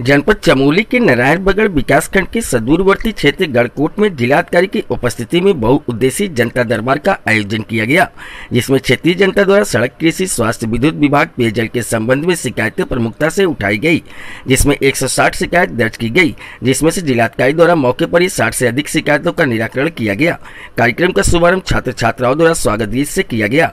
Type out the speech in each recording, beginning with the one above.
जनपद चमोली के नारायणबगड़ विकासखंड के सदूरवर्ती क्षेत्र गढ़कोट में जिलाधिकारी की उपस्थिति में बहुउद्देशीय जनता दरबार का आयोजन किया गया, जिसमें क्षेत्रीय जनता द्वारा सड़क कृषि, स्वास्थ्य, विद्युत विभाग, पेयजल के संबंध में शिकायतें प्रमुखता से उठाई गई, जिसमें 160 शिकायत दर्ज की गई, जिसमें से जिलाधिकारी द्वारा मौके पर ही साठ से अधिक शिकायतों का निराकरण किया गया। कार्यक्रम का शुभारंभ छात्र छात्राओं द्वारा स्वागत गीत से किया गया।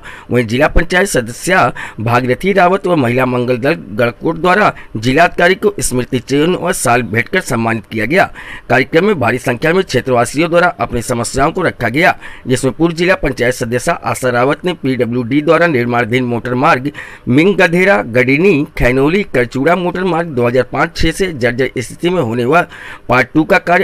वहीं जिला पंचायत सदस्य भागीरथी रावत व महिला मंगल दल गढ़कोट द्वारा जिलाधिकारी को स्मृति चिन्ह और साल भेंट कर सम्मानित किया गया। कार्यक्रम में भारी संख्या में क्षेत्रवासियों द्वारा अपनी समस्याओं को रखा गया। जिसमें पूर्व जिला पंचायत सदस्य आशा रावत ने पीडब्ल्यूडी द्वारा निर्माणाधीन मोटर मार्ग मिंग गधेरा गडीनी, खैनोली, करचूड़ा मोटर मार्ग 2005-6 से जर्जर स्थिति में होने वाला पार्ट टू का कार्य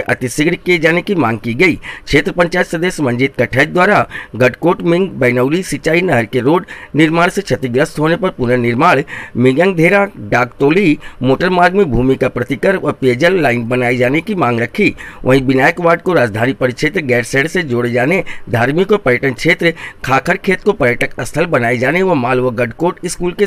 अतिशीघ्र किए जाने की मांग की गई। क्षेत्र पंचायत सदस्य मंजीत कठैत द्वारा गटकोट मिंग, बैनौली, सिंचाई नहर के रोड निर्माण से क्षतिग्रस्त होने पर पुनर्निर्माण मिंगंग धेरा डाकतोली मोटर मार्ग में भूमि का प्रतिकर व पेयजल लाइन बनाए जाने की मांग रखी। वहीं विनायक वार्ड को राजधानी परिक्षेत्र गैर शहर से जोड़े जाने, धार्मिक व पर्यटन क्षेत्र, खाखर खेत को पर्यटक स्थल बनाए जाने व माल व गढ़कोट स्कूल के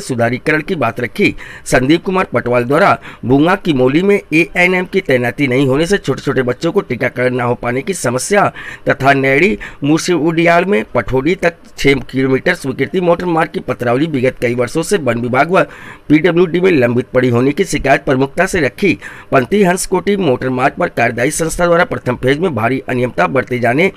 सुधारीकरण की बात रखी। संदीप कुमार पटवाल द्वारा बुंगा की मोली में एएनएम की तैनाती नहीं होने से छोटे छोटे बच्चों को टीकाकरण न हो पाने की समस्या तथा नैड़ी मूसी उडियाल में पठोड़ी तक छह किलोमीटर स्वीकृति मोटर मार्ग की पत्रावली विगत कई वर्षों से वन विभाग व पीडब्ल्यूडी में लंबित पड़ी होने की शिकायत प्रमुखता से रखी। पंथी हंसकोटी मोटर मार्ग पर कार्यदायी संस्था द्वारा प्रथम फ़ेज़ में भारी अनियमता बरते जाने,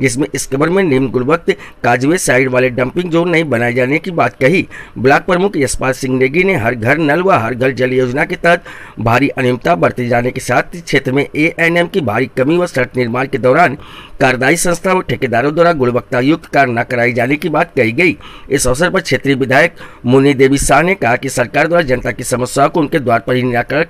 जिसमें इस कबर में निम्न गुणवत्त काजवे साइड वाले डंपिंग जोन नहीं बनाए जाने की बात कही। ब्लॉक प्रमुख यशपाल सिंह नेगी ने हर घर नल व हर घर जल योजना के तहत भारी अनियमता बरते जाने के साथ क्षेत्र में एएनएम की भारी कमी व सड़क निर्माण के दौरान कार्यदायी संस्था व ठेकेदारों द्वारा गुणवत्ता युक्त कार्य न कराई जाने की बात कही गई। इस अवसर पर क्षेत्रीय विधायक मुनि देवी शाह ने कहा कि सरकार द्वारा जनता की समस्याओं को उनके द्वार पर ही निराकरण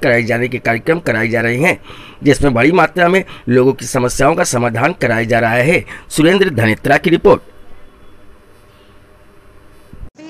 कराए जाने के कार्यक्रम कराए जा रहे हैं, जिसमें बड़ी मात्रा में लोगों की समस्याओं का समाधान कराया जा रहा है। सुरेंद्र धनेत्रा की रिपोर्ट।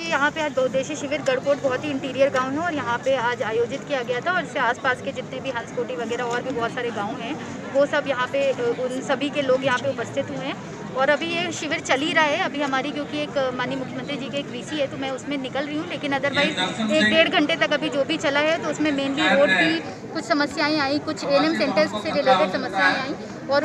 यहाँ पे आज बहुद्देशीय शिविर, गढ़कोट बहुत ही इंटीरियर गाँव है और यहाँ पे आज आयोजित किया गया था और इससे आसपास के जितने भी हंसकोटी वगैरह और भी बहुत सारे गाँव हैं, वो सब यहाँ पे, उन सभी के लोग यहाँ पे उपस्थित हुए हैं। और अभी ये शिविर चल ही रहा है, अभी हमारी, क्योंकि एक माननीय मुख्यमंत्री जी की एक वीसी है तो मैं उसमें निकल रही हूँ, लेकिन अदरवाइज़ एक डेढ़ घंटे तक अभी जो भी चला है तो उसमें मेनली रोड की कुछ समस्याएँ आई, कुछ एन सेंटर्स से रिलेटेड समस्याएँ आई। और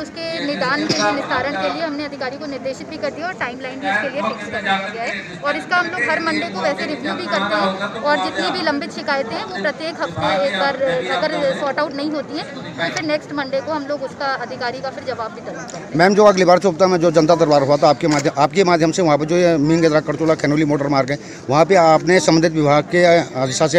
उसके निदान के लिए, निस्तारण के लिए हमने अधिकारी को निर्देशित भी कर दिया और टाइम लाइन भी इसके लिए फिक्स कर दिया गया है। और इसका हम लोग हर मंडे को वैसे रिव्यू भी करते हैं और जितनी भी लंबित शिकायतें हैं, वो प्रत्येक हफ़्ते एक बार, अगर सॉर्ट आउट नहीं होती हैं तो फिर नेक्स्ट मंडे को हम लोग उसका अधिकारी का फिर जवाब भी करेंगे। मैम, जो अगली बार चौपता में जो जनता दरबार हुआ था, आपके माध्यम आपके माध्यम से वहाँ पर जो ये मीन गेदरा करतोला खनौली मोटर मार्ग है, वहाँ पे आपने संबंधित विभाग के अधिशासी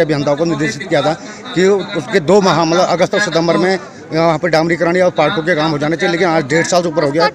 अभियंताओं को निर्देशित किया था कि उसके दो माह मतलब अगस्त और सितंबर में यहाँ पर डामरीकरण और पार्कों के काम हो जाने चाहिए, लेकिन आज डेढ़ साल से ऊपर हो गया।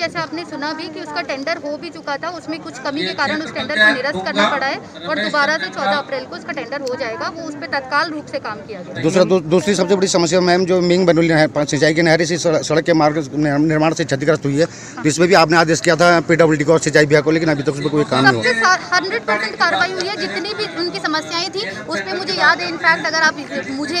जैसे आपने सुना भी कि उसका टेंडर हो भी चुका था उसमें कुछ कमी के कारण उस टेंडर को निरस्त करना पड़ा है और दोबारा से चौदह अप्रैल को उसका टेंडर हो जाएगा वो उस पर तत्काल रूप से काम किया गया दूसरा दूसरी सबसे बड़ी समस्या मैम जो मिंग बनोली सिंचाई की नहर इसी सड़क के मार्ग निर्माण से क्षतिग्रस्त हुई है। तो इसमें भी आपने आदेश किया था पीडब्ल्यू को सिंचाई विभाग को लेकिन अभी तक उसमें कोई काम नहीं हुआ। हंड्रेड परसेंट कार्रवाई हुई है जितनी भी उनकी समस्याएँ थी उस पर मुझे याद है इनफैक्ट अगर आप मुझे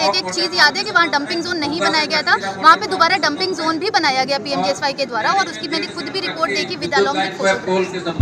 एक एक चीज़ याद है कि वहाँ डंपिंग जोन नहीं बनाया गया था वहाँ पे दोबारा डंपिंग जोन भी बनाया गया पीएमजीएसवाई के द्वारा और उसकी मैंने खुद भी रिपोर्ट देखी विद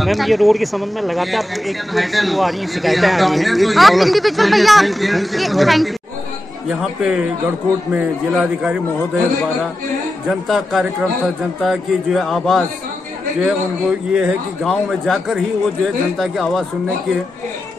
मैम ये रोड के संबंध में लगातार एक वो आ रही है शिकायतें आ रही हैं। आप इंडिविजुअल भैया थैंक यू यहाँ पे गढ़कोट में जिलाधिकारी महोदय द्वारा जनता कार्यक्रम था जनता की जो है आवाज़ जो है उनको ये है कि गाँव में जाकर ही वो जो है जनता की आवाज़ सुनने के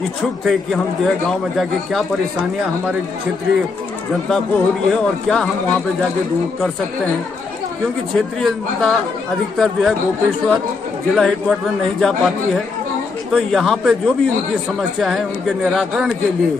इच्छुक थे कि हम जो है गाँव में जाके क्या परेशानियाँ हमारे क्षेत्रीय जनता को हो रही है और क्या हम वहाँ पे जाके दूर कर सकते हैं। क्योंकि क्षेत्रीय जनता अधिकतर जो है गोपेश्वर जिला हेडक्वार्टर में नहीं जा पाती है। तो यहाँ पे जो भी उनकी समस्या है, उनके निराकरण के लिए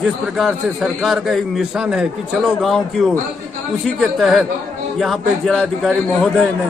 जिस प्रकार से सरकार का एक मिशन है कि चलो गाँव की ओर, उसी के तहत यहाँ पे जिलाधिकारी महोदय ने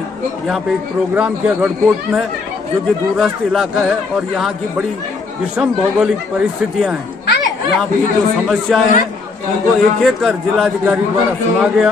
यहाँ पे एक प्रोग्राम किया गढ़कोट में, जो कि दूरस्थ इलाका है और यहाँ की बड़ी विषम भौगोलिक परिस्थितियाँ हैं। यहाँ की जो समस्याएँ हैं, उनको एक एक कर जिलाधिकारी द्वारा सुना गया।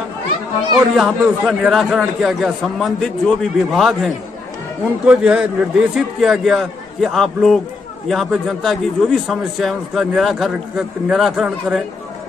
और यहाँ पे उसका निराकरण किया गया। संबंधित जो भी विभाग हैं, उनको जो है निर्देशित किया गया कि आप लोग यहाँ पे जनता की जो भी समस्या है, उसका निराकरण निराकरण करें।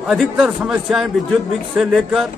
अधिकतर समस्याएँ विद्युत बिक से लेकर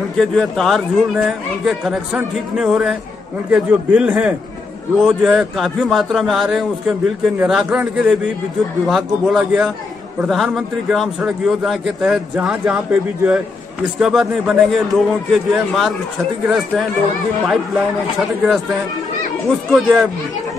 उनके जो है तार झूल रहे हैं, उनके कनेक्शन ठीक नहीं हो रहे हैं, उनके जो बिल हैं, वो जो है काफ़ी मात्रा में आ रहे हैं। उसके बिल के निराकरण के लिए भी विद्युत विभाग को बोला गया। प्रधानमंत्री ग्राम सड़क योजना के तहत जहाँ जहाँ पे भी जो है डिस्कवर नहीं बनेंगे, लोगों के जो है मार्ग क्षतिग्रस्त हैं, लोगों की पाइप लाइनें क्षतिग्रस्त हैं। उसको जो है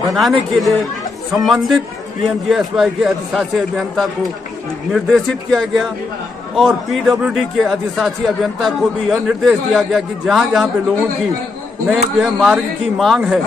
बनाने के लिए संबंधित पीएमजीएसवाई के अधिशासी अभियंता को निर्देशित किया गया और पीडब्ल्यूडी के अधिशासी अभियंता को भी यह निर्देश दिया गया कि जहाँ जहाँ पे लोगों की नए जो है मार्ग की मांग है,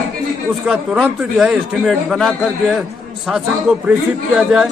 उसका तुरंत जो है एस्टिमेट बनाकर जो है शासन को प्रेषित किया जाए।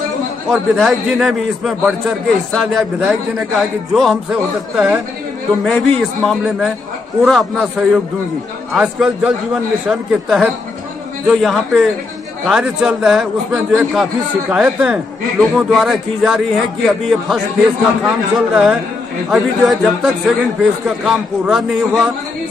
और विधायक जी ने भी इसमें बढ़ चढ़ के हिस्सा लिया। विधायक जी ने कहा कि जो हमसे हो सकता है तो मैं भी इस मामले में पूरा अपना सहयोग दूँगी। आजकल जल जीवन मिशन के तहत जो यहाँ पे कार्य चल रहा है, उसमें जो है काफ़ी शिकायतें लोगों द्वारा की जा रही हैं कि अभी ये फ़र्स्ट फ़ेज़ का काम चल रहा है। अभी जो है जब तक सेकंड फ़ेज़ का काम पूरा नहीं हुआ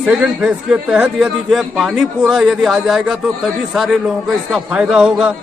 सेकंड फ़ेज़ के तहत यदि जो है पानी पूरा यदि आ जाएगा तो तभी सारे लोगों को इसका फ़ायदा होगा।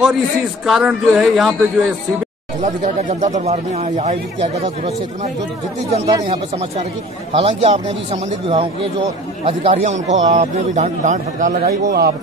और इसी इस कारण जो है यहाँ पे जो है शिविर जिलाधिकारी का जनता दरबार में आयोजित किया गया था दूरस्थ क्षेत्र में। जो जितनी जनता ने यहाँ पे समस्या रखी, हालाँकि आपने भी संबंधित विभागों के जो अधिकारी हैं, उनको आपने भी डांट डांट फटकार लगाई, वो आप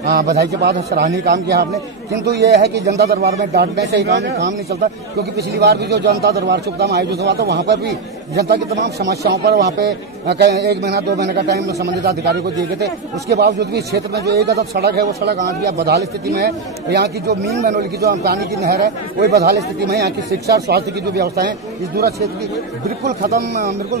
बधाई के बाद सराहनीय काम किया आपने। किंतु ये है कि जनता दरबार में डांटने से ही काम नहीं चलता, क्योंकि पिछली बार भी जो जनता दरबार में आयोजित हुआ था, वहाँ पर भी जनता की तमाम समस्याओं पर वहाँ पे एक महीना, दो महीने का टाइम संबंधित अधिकारी को दिए गए थे। उसके बावजूद भी क्षेत्र में जो एक अदद सड़क है, वो सड़क आज भी बदहाल स्थिति में है। यहाँ की जो मीन मैनोली की जो पानी की नहर है, वो बदहाल स्थिति में है। यहाँ की शिक्षा स्वास्थ्य की जो व्यवस्था है, इस दूरा क्षेत्र की बिल्कुल खत्म बिल्कुल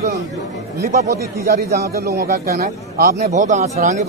लिपापोती की जा रही जहाँ से लोगों का कहना है। आपने बहुत सराहनीय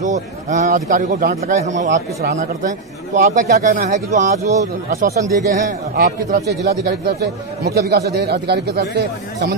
जो अधिकारी को डांट लगाए हम आपकी सराहना करते हैं। तो आपका क्या कहना है कि जो आज वो आश्वासन दिए गए हैं, आपकी तरफ़ से, जिलाधिकारी की तरफ़ से, मुख्य विकास अधिकारी की तरफ़ से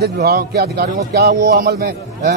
विभाग के अधिकारियों को क्या वो अमल में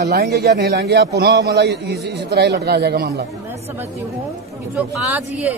लाएँगे या नहीं लाएँगे? या पुनः मतलब इसी, तरह ही लटकाया जाएगा मामला। मैं समझती हूँ कि जो आज ये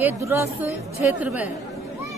ये दुरस्त क्षेत्र में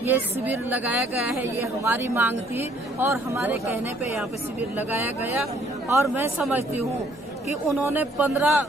ये शिविर लगाया गया है ये हमारी मांग थी और हमारे कहने पे यहाँ पे शिविर लगाया गया। और मैं समझती हूँ कि उन्होंने 15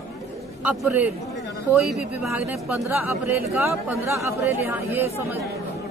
अप्रैल कोई भी विभाग ने 15 अप्रैल का 15 अप्रैल यहाँ ये समझ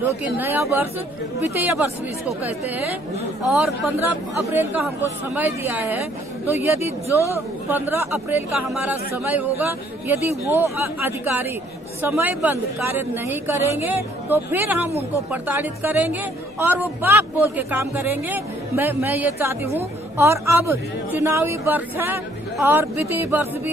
लो कि नया वर्ष, वित्तीय वर्ष भी इसको कहते हैं। और 15 अप्रैल का हमको समय दिया है। तो यदि जो 15 अप्रैल का हमारा समय होगा, यदि वो अधिकारी समय बंद कार्य नहीं करेंगे तो फिर हम उनको प्रताड़ित करेंगे और वो बाप बोल के काम करेंगे। मैं मैं ये चाहती हूँ। और अब चुनावी वर्ष है और वित्तीय वर्ष भी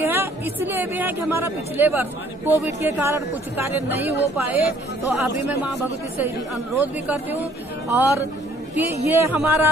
है, इसलिए भी है कि हमारा पिछले वर्ष कोविड के कारण कुछ कार्य नहीं हो पाए तो अभी मैं माँ भगवती से अनुरोध भी करती हूँ और कि ये हमारा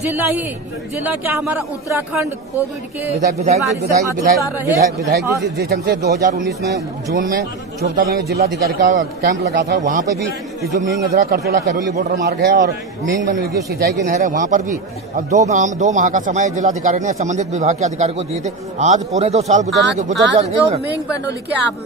जिला ही जिला क्या हमारा उत्तराखंड कोविड के विधायक विधायक विधायक विधायक जी जिस ढंग से 2019 में जून में चोपता में जिलाधिकारी का कैंप लगा था वहाँ पे भी जो मींग नजरा करचोला करौली बॉर्डर मार्ग है और मींग में सिंचाई की नहर है वहाँ पर भी अब दो माह दो माह का समय जिलाधिकारी ने संबंधित विभाग के अधिकारी को दिए थे। आज पौने दो साल गुजरने के गुजर मींग बनोली के आप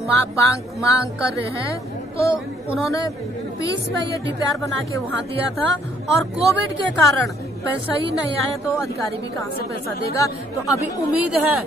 मांग कर रहे हैं तो उन्होंने बीस में ये डीपीआर बना के वहाँ दिया था और कोविड के कारण पैसा ही नहीं आया तो अधिकारी भी कहाँ से पैसा देगा? तो अभी उम्मीद है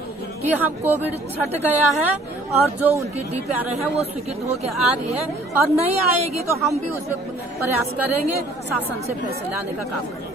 कि हम कोविड छट गया है और जो उनकी डी पी आर है, वो स्वीकृत होकर आ रही है और नहीं आएगी तो हम भी उसमें प्रयास करेंगे, शासन से पैसे लाने का काम करेंगे।